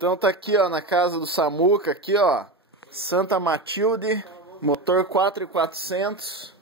Então tá aqui, ó, na casa do Samuca, aqui, ó. Santa Matilde, motor 4400.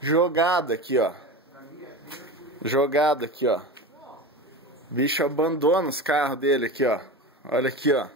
Jogado aqui, ó. Jogado aqui, ó. Bicho abandona os carros dele aqui, ó. Olha aqui, ó.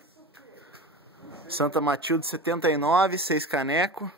Santa Matilde 79, 6 caneco.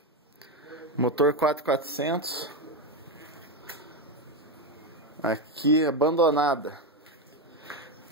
Motor 4400. Aqui, abandonada.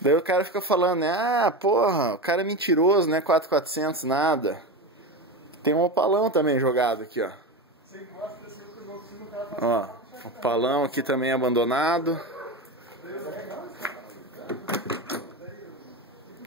Daí o cara fica falando, né? Ah, porra, o cara é mentiroso, né? 4400, nada. Tem um opalão também jogado aqui, ó. Ó, opalão aqui também abandonado.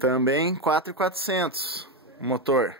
Também 4400 motor.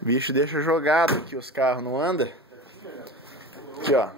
Bicho deixa jogado aqui os carros, não anda? Aqui, ó.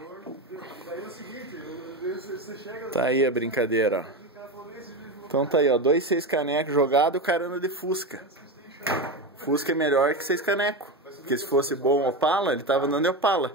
Tá aí a brincadeira, ó. Então tá aí, ó. Dois seis canecos jogados e o cara anda de Fusca. Fusca é melhor que seis canecos. Porque se fosse bom Opala, ele tava andando de Opala.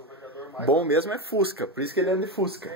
Bom mesmo é Fusca, por isso que ele anda de Fusca.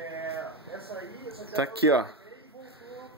Tá aqui, ó.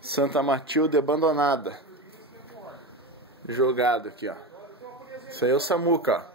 Santa Matilde abandonada. Jogado aqui, ó. Isso aí é o Samuca, ó.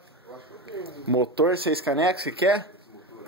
Motor seis canecos, se quer?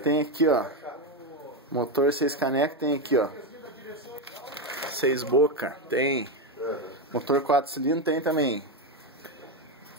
Tem aqui, ó. Motor seis canecos tem aqui, ó. Seis boca, tem. Motor 4 cilindros tem também.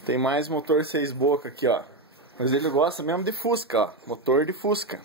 Tem mais motor seis boca aqui, ó. Mas ele gosta mesmo de Fusca, ó. Motor de Fusca.